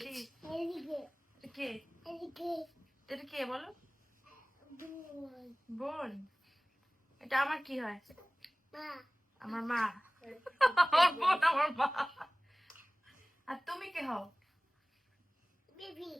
কি? কে? এটা কে বলো? বোন। এটা আমার কি হয়? মা। আমার মা। আমার বোন আমার মা। আর তুমি কে হও? বেবি।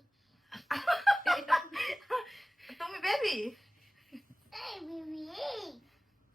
তুমি বেবি? এই বেবি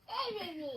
এই বেবি।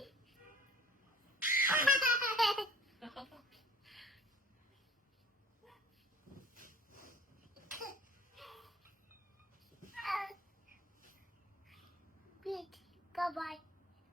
কাবাই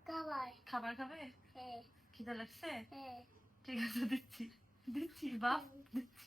কাবাই খাবার খাবে? হ্যাঁ। খিদা লাগছে? হ্যাঁ। ঠিক আছে দিচ্ছি। দিচ্ছি বাপ দিচ্ছি।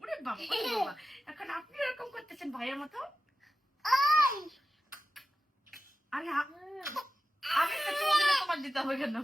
ওরে ওরে বাবা। এখন আপনি এরকম করতেছেন ভাইয়ের মতো? আরে আমি একটা চুমা দিলে তোমার দিতে হবে কেন?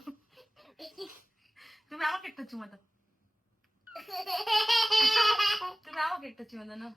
তুমি আমাকে একটা চুমা দাও। তুমি আমাকে একটা চুমা দাও না?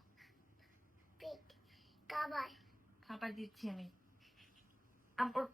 খাবার দিচ্ছি আমি। আম- ওর-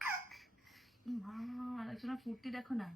মা একজনের ফুর্তি দেখো না।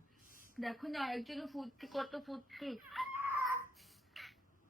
দেখো না একজনের ফুর্তি কত ফুর্তি।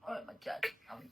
ওই বাচ্চা আমি